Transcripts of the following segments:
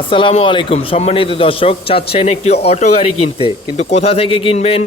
আসসালামু আলাইকুম। সম্মানিত দর্শক, চাচ্ছেন একটি অটো গাড়ি কিনতে। কিন্তু কোথা থেকে কিনবেন,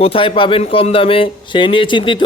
কোথায় পাবেন কম দামে, সেই নিয়ে চিন্তিত?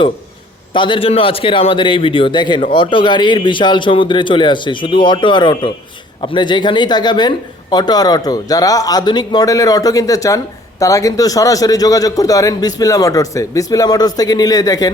তাদের জন্য আজকের আমাদের এই ভিডিও। দেখেন, অটো গাড়ির বিশাল সমুদ্রে চলে আসছে, শুধু অটো আর অটো। আপনি যেখানেই তাকাবেন, অটো আর অটো। যারা আধুনিক মডেলের অটো কিনতে চান তারা কিন্তু সরাসরি যোগাযোগ করতে পারেন বিসমিল্লা মোটরসে। বিসমিল্লা মোটরস থেকে নিলে দেখেন,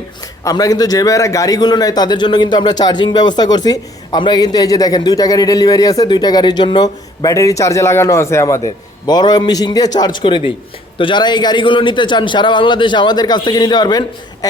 আমরা কিন্তু যে ভাইয়েরা গাড়িগুলো নেয় তাদের জন্য কিন্তু আমরা চার্জিং ব্যবস্থা করছি। আমরা কিন্তু এই যে দেখেন, দুইটা গাড়ি ডেলিভারি আছে, দুইটা গাড়ির জন্য ব্যাটারি চার্জে লাগানো আছে আমাদের। বড় মিশিং দিয়ে চার্জ করে দিই। তো যারা এই গাড়িগুলো নিতে চান, সারা বাংলাদেশে আমাদের কাছ থেকে নিতে পারবেন।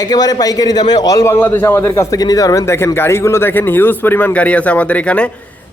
একেবারে পাইকারি দামে অল বাংলাদেশে আমাদের কাছ থেকে নিতে পারবেন। দেখেন, গাড়িগুলো দেখেন হিউজ পরিমাণ গাড়ি আছে আমাদের এখানে।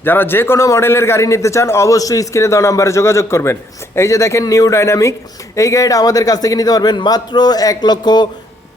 যারা যে কোনো মডেলের গাড়ি নিতে চান, অবশ্যই স্ক্রিনে দেওয়া নাম্বারে যোগাযোগ করবেন। এই যে দেখেন নিউ ডাইনামিক, এই গাড়িটা আমাদের কাছ থেকে নিতে পারবেন মাত্র এক লক্ষ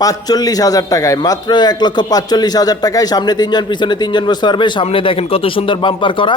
পাঁচচল্লিশ হাজার টাকায়। মাত্র এক লক্ষ পাঁচচল্লিশ হাজার টাকায়। সামনে তিনজন, পিছনে তিনজন বসতে পারবে। সামনে দেখেন কত সুন্দর বাম্পার করা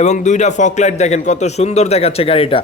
এবং দুইটা ফক লাইট দেখেন কত সুন্দর দেখাচ্ছে গাড়িটা।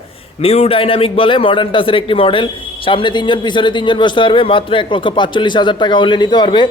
নিউ ডাইনামিক বলে মডার্ন টাসের একটি মডেল। সামনে তিনজন, পিছনে তিনজন বসতে পারবে। মাত্র এক লক্ষ পাঁচচল্লিশ হাজার টাকা হলে নিতে পারবে।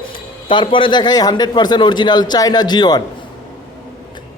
তারপরে দেখাই হান্ড্রেড পার্সেন্ট অরিজিনাল চায়না জিওয়ান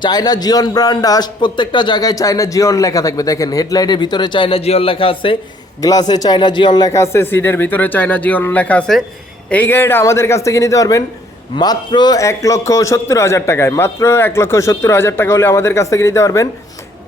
চায়না জিওন ব্র্যান্ড আস প্রত্যেকটা জায়গায় চায়না জিওন লেখা থাকবে। দেখেন, হেডলাইটের ভিতরে চায়না জিওন লেখা আছে, গ্লাসে চায়না জিওন লেখা আছে, সিটের ভিতরে চায়না জিওন লেখা আছে। এই গাড়িটা আমাদের কাছ থেকে নিতে পারবেন মাত্র এক লক্ষ সত্তর হাজার টাকায়। মাত্র এক লক্ষ সত্তর হাজার টাকা হলে আমাদের কাছ থেকে নিতে পারবেন।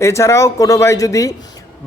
এছাড়াও কোনো ভাই যদি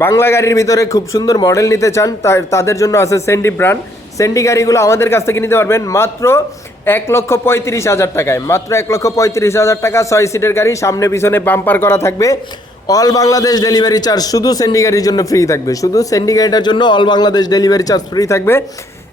বাংলা গাড়ির ভিতরে খুব সুন্দর মডেল নিতে চান তাদের জন্য আছে সেন্ডি ব্র্যান্ড সেন্ডি গাড়িগুলো আমাদের কাছ থেকে নিতে পারবেন মাত্র এক লক্ষ পঁয়ত্রিশ হাজার টাকায়। মাত্র এক লক্ষ পঁয়ত্রিশ হাজার টাকা, ছয় সিটের গাড়ি, সামনে পিছনে বাম্পার করা থাকবে। অল বাংলাদেশ ডেলিভারি চার্জ শুধু সেন্ডি গাড়ির জন্য ফ্রি থাকবে। শুধু সেন্ডি গাড়িটার জন্য all Bangladesh delivery charge free থাকবে।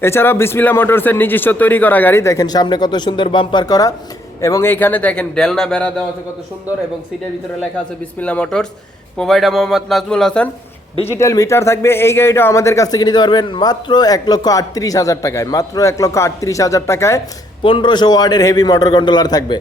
এছাড়াও বিসমিল্লা মোটরসের নিজস্ব তৈরি করা গাড়ি। দেখেন সামনে কত সুন্দর বাম্পার করা। এবং এইখানে দেখেন ডেলনা বেড়া দেওয়া আছে কত সুন্দর। এবং সিটের ভিতরে লেখা আছে Bismillah motors provider Mohammad Nazmul Hasan. Digital meter থাকবে, এই গাড়িটা আমাদের কাছ থেকে নিতে পারবেন মাত্র এক লক্ষ আটত্রিশ হাজার টাকায়, মাত্র এক লক্ষ আটত্রিশ হাজার টাকায় পনেরোশো ওয়ার্ডের হেভি মোটর কন্ট্রোলার থাকবে।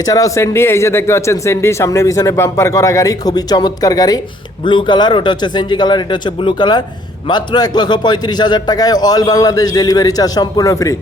এছাড়াও সেন্ডি এই যে দেখতে পাচ্ছেন সেন্ডি সামনে পিছনে বাম্পার করা গাড়ি, খুবই চমৎকার গাড়ি ব্লু কালার ওটা হচ্ছে সেনজি কালার এটা হচ্ছে ব্লু কালার মাত্র এক লক্ষ পঁয়ত্রিশ হাজার টাকায় অল বাংলাদেশ ডেলিভারি চার্জ সম্পূর্ণ ফ্রি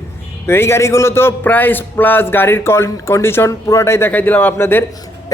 তো এই গাড়িগুলো তো প্রাইস প্লাস গাড়ির কন্ডিশন পুরোটাই দেখাই দিলাম আপনাদের।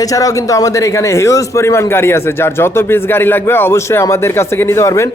এছাড়াও কিন্তু আমাদের এখানে হিউজ পরিমাণ গাড়ি আছে, যার যত পিস গাড়ি লাগবে অবশ্যই আমাদের কাছ থেকে নিতে পারবেন।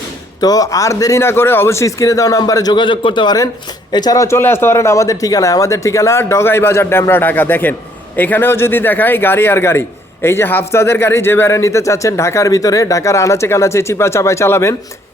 তো আর দেরি না করে অবশ্যই স্ক্রিনে দেওয়া নাম্বারে যোগাযোগ করতে পারেন। এছাড়াও চলে আসতে পারেন আমাদের ঠিকানায়। আমাদের ঠিকানা ডগাই বাজার ড্যামরা ঢাকা। দেখেন, এখানেও যদি দেখায় গাড়ি আর গাড়ি। এই যে হাফসাদের গাড়ি যে বেড়ে নিতে চাচ্ছেন ঢাকার ভিতরে, ঢাকার আনাচে কানাচে চিপা চাপায় চালাবেন,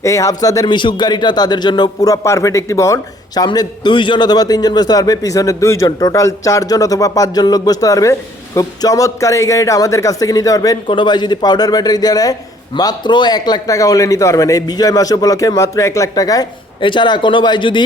এই হাফসাদের মিশুক গাড়িটা তাদের জন্য পুরো পারফেক্ট একটি বহন। সামনে দুইজন অথবা তিনজন বসতে পারবে, পিছনে দুইজন টোটাল চারজন অথবা পাঁচজন লোক বসতে পারবে। খুব চমৎকার এই গাড়িটা আমাদের কাছ থেকে নিতে পারবেন। কোনো ভাই যদি পাউডার ব্যাটারি দিয়ে নেয়, মাত্র এক লাখ টাকা হলে নিতে পারবেন। এই বিজয় মাস উপলক্ষে মাত্র এক লাখ টাকায়। এছাড়া কোনো ভাই যদি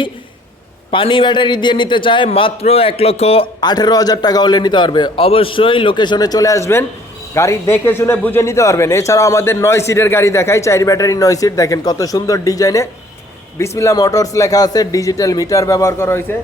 পানি ব্যাটারি দিয়ে নিতে চায়, মাত্র এক লক্ষ আঠেরো হাজার টাকা হলে নিতে পারবে। অবশ্যই লোকেশনে চলে আসবেন। গাড়ি দেখে শুনে বুঝে নিতে পারবেন। এছাড়াও আমাদের নয় সিটের গাড়ি দেখাই, চার ব্যাটারি নয় সিট। দেখেন কত সুন্দর ডিজাইনে বিসমিল্লা মোটরস লেখা আছে, ডিজিটাল মিটার ব্যবহার করা হয়েছে,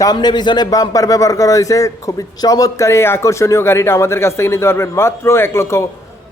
সামনে পিছনে বাম্পার ব্যবহার করা হয়েছে। খুবই চমৎকার এই আকর্ষণীয় গাড়িটা আমাদের কাছ থেকে নিতে পারবেন মাত্র এক লক্ষ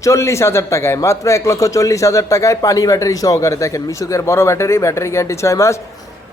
চল্লিশ হাজার টাকায়। মাত্র এক লক্ষ চল্লিশ হাজার টাকায় পানি ব্যাটারি সহকারে। দেখেন মিশুকের বড় ব্যাটারি ব্যাটারি গ্যারান্টি ছয় মাস,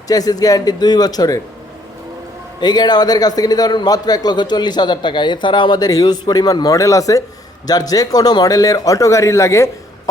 চেসিস গ্যারান্টি দুই বছরের। এই গাড়ি আমাদের কাছ থেকে নিতে পারবেন মাত্র এক লক্ষ চল্লিশ হাজার টাকা এছাড়া আমাদের হিউজ পরিমাণ মডেল আছে যার যে কোনো মডেলের অটো গাড়ি লাগে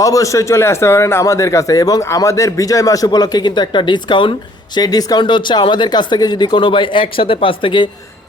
অবশ্যই চলে আসতে পারেন আমাদের কাছে। এবং আমাদের বিজয় মাস উপলক্ষে কিন্তু একটা ডিসকাউন্ট সেই ডিসকাউন্ট হচ্ছে আমাদের কাছ থেকে যদি কোনো ভাই একসাথে পাঁচ থেকে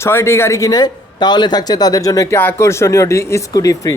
ছয়টি গাড়ি কিনে, তাহলে থাকছে তাদের জন্য একটি আকর্ষণীয় ডি স্কুটি ফ্রি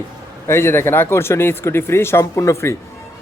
এই যে দেখেন, আকর্ষণীয় স্কুটি ফ্রি সম্পূর্ণ ফ্রি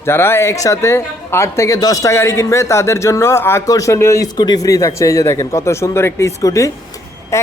যারা একসাথে আট থেকে দশটা গাড়ি কিনবে, তাদের জন্য আকর্ষণীয় স্কুটি ফ্রি থাকছে। এই যে দেখেন, কত সুন্দর একটি স্কুটি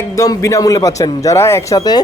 একদম বিনামূল্যে পাচ্ছেন। যারা একসাথে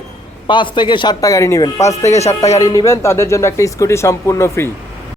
পাঁচ থেকে সাতটা গাড়ি নেবেন। পাঁচ থেকে সাতটা গাড়ি নেবেন, তাদের জন্য একটা স্কুটি সম্পূর্ণ ফ্রি